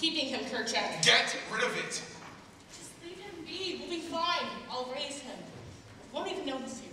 keeping him, Kerchak. Get rid of it. Just leave him be. We'll be fine. I'll raise him. Won't even notice you.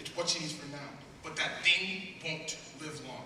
It's what she needs for now, but that thing won't live long.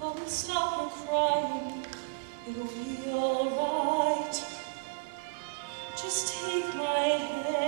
Come, stop crying. It'll be all right just take my hand.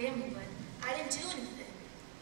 family would. I didn't do anything.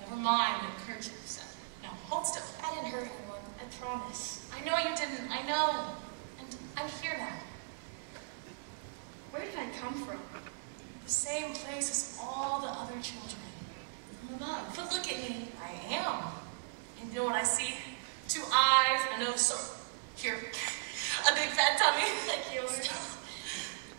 Never mind, you encouraged yourself. Now hold still. I didn't hurt anyone, I promise.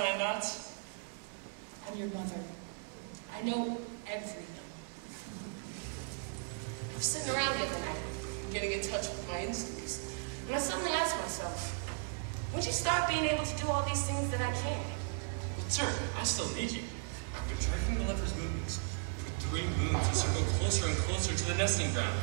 I am not? I'm your mother. I know everything. I was sitting around the other night, getting in touch with my instincts, and I suddenly asked myself, would you start being able to do all these things that I can? But sir, I still need you. I've been tracking the leper's movements. For three moons, to circle closer and closer to the nesting ground.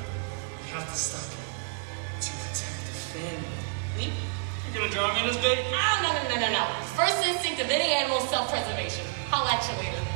We have to stop it. To protect the family. We? Gonna draw me in his bait? Ah, no, no, no, no, no. First instinct of any animal is self-preservation. I'll at you later.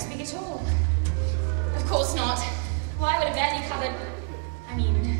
speak at all. Of course not. Why would a barely covered... I mean,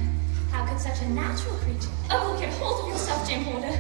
how could such a natural creature... Oh, look at hold of yourself, Jane Porter.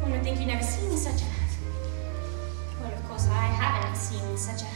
One would think you'd never seen such a... Well, of course, I haven't seen such a...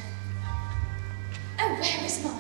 Oh, where is my...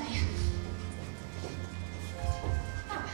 Ah.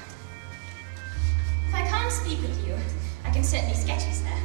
If I can't speak with you, I can certainly sketch sketches there.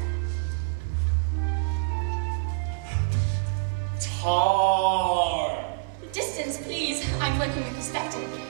Tall looking at the static.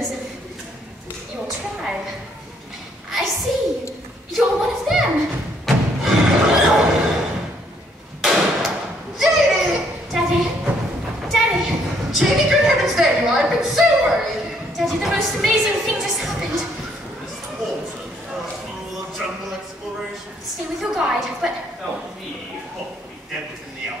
Stay with your guide, but... Oh, me, oh, dead within the hour.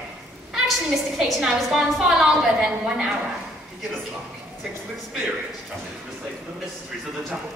Actually, Mr. Clayton, I was gone far longer than one hour. Give us luck. Take some experience, trying to recite the mysteries of the jungle.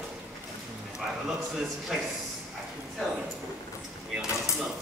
If I have a look of this place, I can tell you, we are not alone.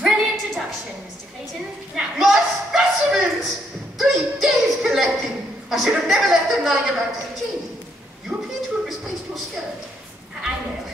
Brilliant deduction, Mr. Clayton. Now... My specimens! Three days collecting! I should have never left them lying about. it. Jamie, you appear to have misplaced your skirt. I, I know.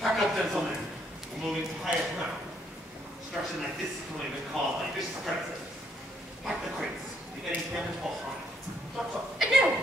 Pack up, gentlemen. We're moving to higher ground. Structure like this is going to cause like this present. Pack the crates. If any damage or harm. Drop up. Uh, no,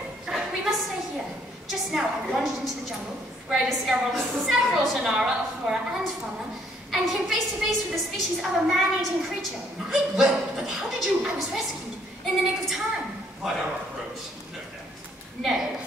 we must stay here. Just now, I wandered into the jungle, where I discovered several genera of flora and fauna, and came face to face with a species of a man-eating creature. My word, but how did you... I was rescued in the nick of time. By our approach, no doubt. No,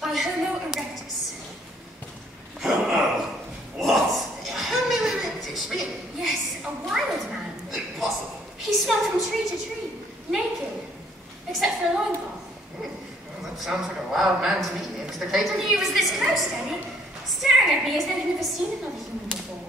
by Homo erectus. Homo? what? Homo erectus, really? Yes, a wild man. Impossible. He swung from tree to tree, naked, except for a loincloth. Hmm, Well, that sounds like a wild man to me, Mr. Clayton. He was this close, Daddy, staring at me as though he'd never seen another human before.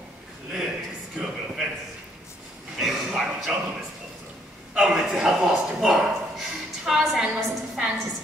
Clearly, Skirbo offense. Maybe like the jungle, Miss Porter. Only to have lost your mind. Tarzan wasn't a fantasy.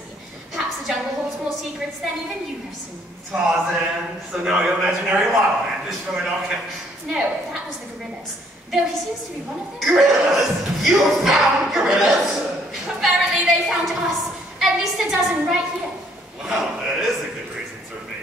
Perhaps the jungle holds more secrets than even you have seen. Tarzan, so now your imaginary wild man is showing our camp. No, that was the gorillas. Though he seems to be one of them. Gorillas! You found gorillas! Apparently they found us. At least a dozen right here. Well, that is a good reason for me.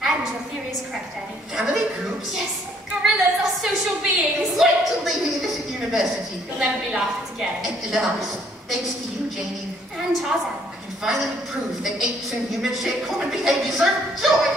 And your theory is correct, Daddy. Family groups? Yes, gorillas are social beings. Wait till they leave us at university. You'll never be laughed at again. At last, thanks to you, Janie, And Tarzan. I finally prove that apes and humans share common behaviors of joy.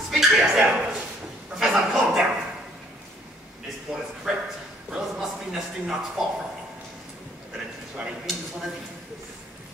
Speak for yourself. Professor, calm down. This boy is correct. Gorillas must be nesting not far from me. But it is what I think one of these.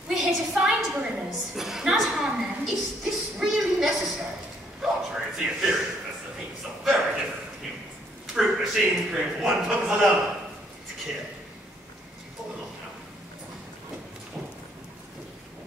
We're here to find gorillas, not harm them. Is this really necessary? Contrary to your theory, Professor, apes are very different from humans. Brute machines create for one purpose alone. To kill.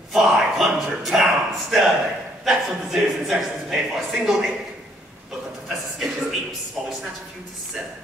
500 pounds sterling. That's what the zoos and sections pay for a single egg. Look the Professor Skipper's leaps while we snatch a few to sell.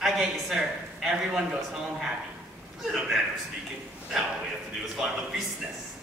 I get you, sir. Everyone goes home happy. In a manner of speaking. Now all we have to do is find the beastness.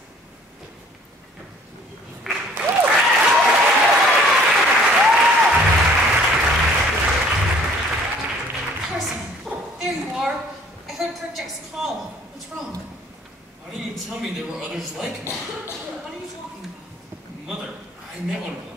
Why didn't you tell me there were others like me? What are you talking about? Mother, I met one of them.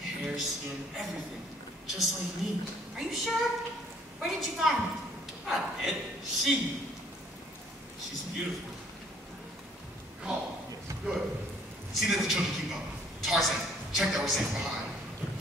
Hair, skin, everything. Just like me. Are you sure? Where did you find it? Not it. She. She's beautiful. Calm. Good. See that the children keep up. Tarzan, check that we're safe behind.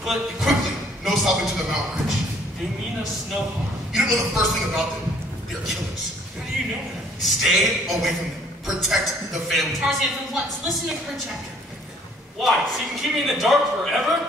But Quickly, no stopping to the mountain ridge. you mean a snowhawk? You don't know the first thing about them. They're killers. How do you know that? Stay away from them. Protect the family. Tarzan, for once, listen to Kerchak. Why? you can keep me in the dark forever?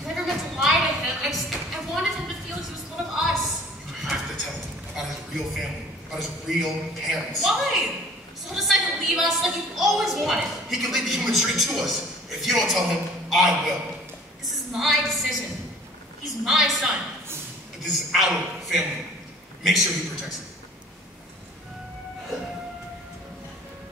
I never meant to lie to him. I just, I wanted him to feel as he was one of us. You have to tell him about his real family, about his real parents. Why? So he'll decide to leave us like you always wanted. He can lead the human straight to us. If you don't tell him, I will. This is my decision. He's my son. But this is our family. Make sure he protects it.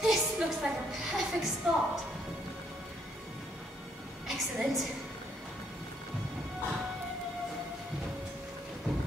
This looks like a perfect spot. Excellent.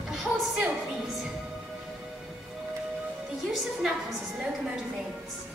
Hold still, please. The use of knuckles as locomotive aids.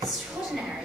Extraordinary.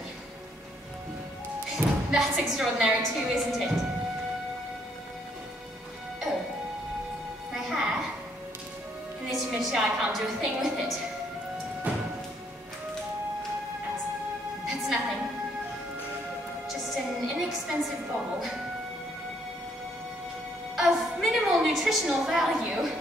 That's extraordinary too, isn't it? Oh, my hair. This humidity, I can't do a thing with it. That's, that's nothing. Just an inexpensive bauble. Of minimal nutritional value.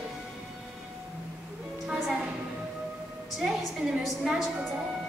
Tarzan, today has been the most magical day.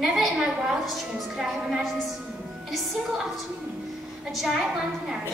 Never in my wildest dreams could I have imagined seeing, in a single afternoon, a giant land canary,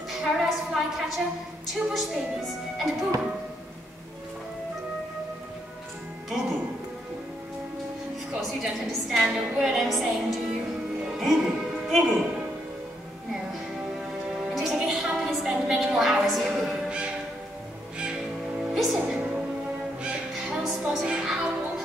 a paradise flycatcher, two bush babies, and a boo. Boo-boo. Of course you don't understand a word I'm saying, do you? Boo-boo. Boo-boo. No. And yet I could happily spend many more hours you. Listen. Pearl-spotted owl.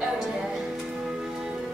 oh dear.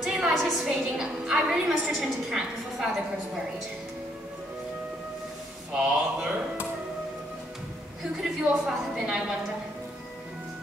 Daylight is fading. I really must return to camp before Father grows worried. Father? Who could have your father been, I wonder?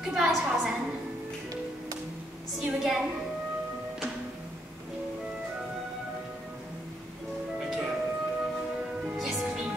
Goodbye, Tarzan. See you again. Again? Yes, please.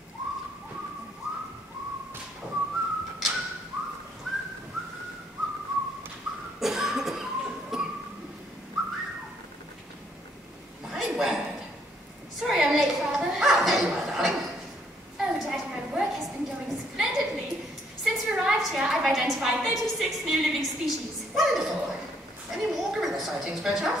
Fairchild?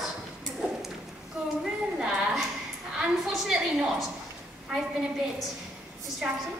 Gorilla? Unfortunately not. I've been a bit distracted.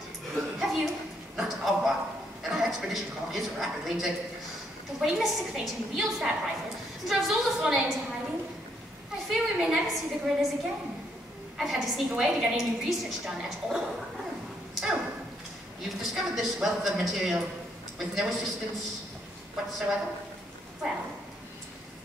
Have you? Not all. And our expedition car is rapidly taking The way Mr. Clayton wields that rifle drives all the fauna into hiding. I fear we may never see the gorillas again. I've had to sneak away to get any research done at all. Hmm. Oh, you've discovered this wealth of material with no assistance whatsoever? Well...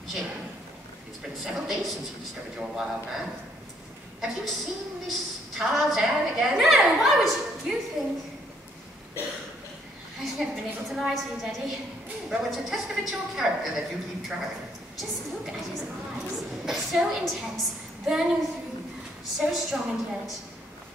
Jim, it's been several days since you discovered your wild man. Have you seen Miss Tarzan again? No, why would you think? I've never been able to lie to you, Daddy. Well, it's a testament to your character that you keep trying. Just look at his eyes. So intense, burning through, so strong and yet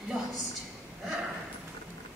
lost. Ah.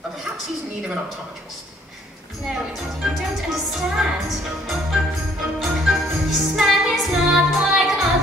Well, perhaps he's in need of an optometrist. No, Daddy, you don't understand.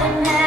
the night.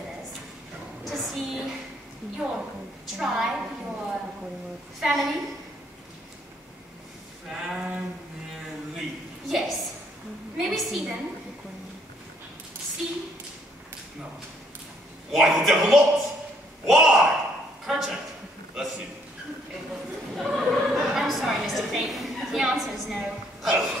I'm sorry, Mr. Fink. The answer is no. Oh,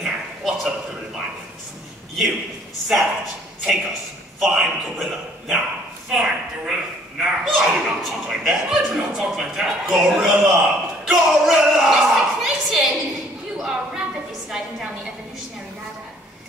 now, what a reminders. You, Savage, take us. Find Gorilla, now. Find Gorilla, now. Why do you not talk like that? Why do you not talk like that? Gorilla! Gorilla! Mr. Clayton! You are rapidly sliding down the evolutionary ladder.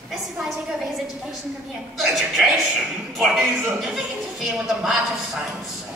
Best if I take over his education from here. Education? But he's a... Interfere with the march of science, sir?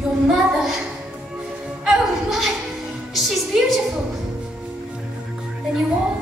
Your mother. Oh my, she's beautiful. Then you all,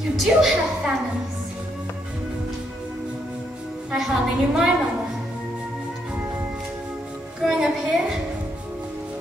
you do have families. I hardly knew my mother. Growing up here,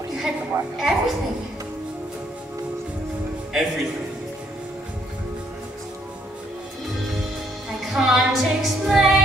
you had everything. Everything. I can't explain.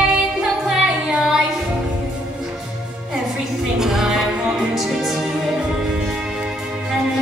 and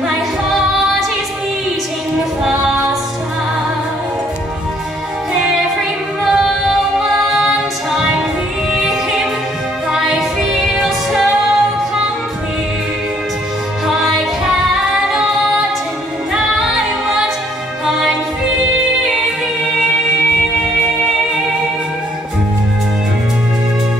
my heart is beating fast.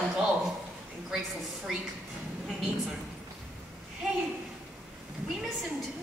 don't go. Ungrateful freak. Who needs him? Hey, we miss him too.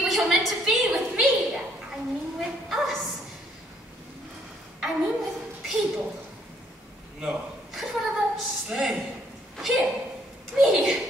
Be where you're meant to be with me. I mean, with us. I mean, with people. No. Could one of those. Stay. Here, me.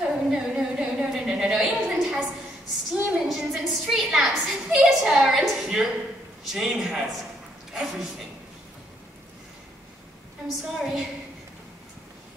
Oh, no, no, no, no, no, no, no, no. England has steam engines and street lamps and theatre and. Here, Jane has everything. I'm sorry.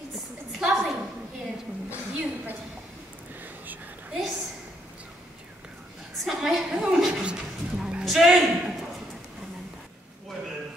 It's, it's lovely here with you, but this. It's not my home. Jane! Women.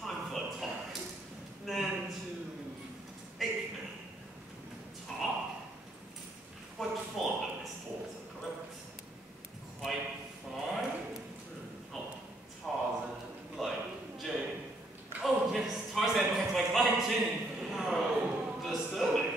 Time for a talk. Man to ape man. Talk? Quite fond of Miss Bolton, correct? Quite fine. Hmm, oh, Tarzan, like Jane. Oh, yes, Tarzan looked like like Jane. How disturbing.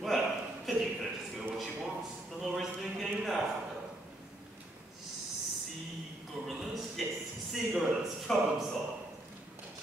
Well, Pity could just go what she wants. The whole rest of came to Africa. See gorillas? Yes, see gorillas, problem solved.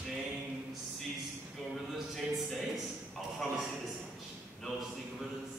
Jane sees gorillas, Jane stays? I'll promise you this much. No see gorillas,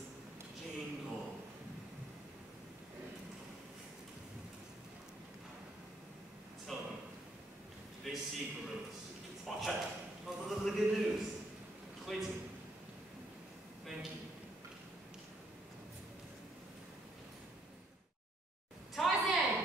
Jane home. Tell me, do they see gorillas? Watch out. Deliver the good news. Clayton, thank you. Tarzan,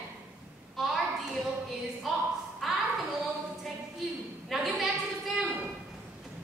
our deal is off. I can no longer protect you. Now get back to the family.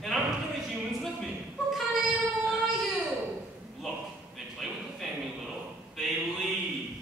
And I'm bringing the humans with me. What kind of animal are you? Look, they play with the family a little. They leave.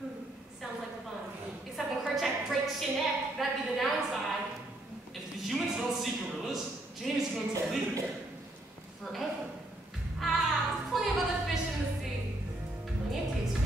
Hmm. Sounds like fun. Except when Kerchak breaks your neck, that'd be the downside. If the humans don't see gorillas, Jane is going to leave. Forever. Ah, there's plenty of other fish in the sea. Plenty of cage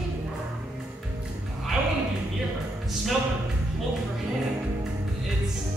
I want to be near her, smell her, hold her hand. It's,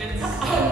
it's. Oh,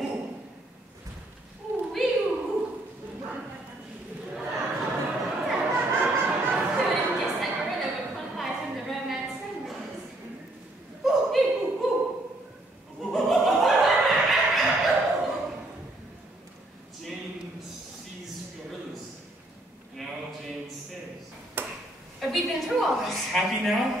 happy now?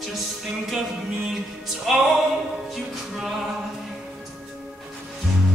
Just think of me, don't you cry.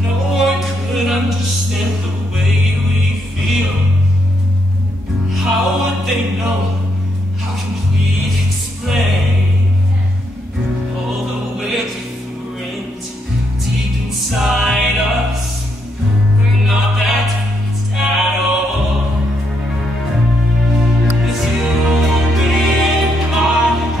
No one could understand the way we feel. How would they know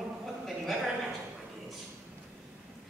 more important than you ever imagined, my dears.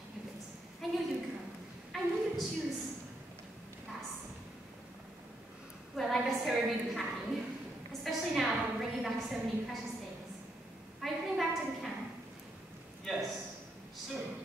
I knew it. I knew you'd come. I knew you'd choose us. Well, I best go review the packing. Especially now that we're bringing back so many precious things. Are you coming back to the camp? Yes. Soon.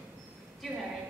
Do hurry.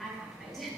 I can't wait.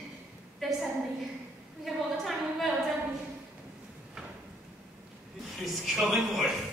Though suddenly, we have all the time in the world, don't we? He's coming with.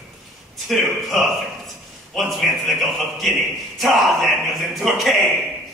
Too perfect. Once we enter the Gulf of Guinea, Tarzan goes into a cave.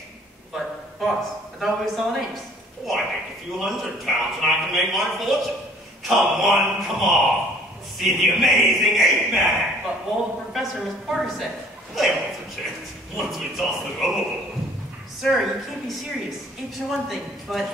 But, boss, I thought we were selling apes. Why make a few hundred pounds and I can make my fortune? Come one, come on. See the amazing ape man. But, well, the professor Miss Porter said. They won't object once we toss them overboard. Sir, you can't be serious. Apes are one thing, but...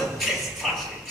Well, isn't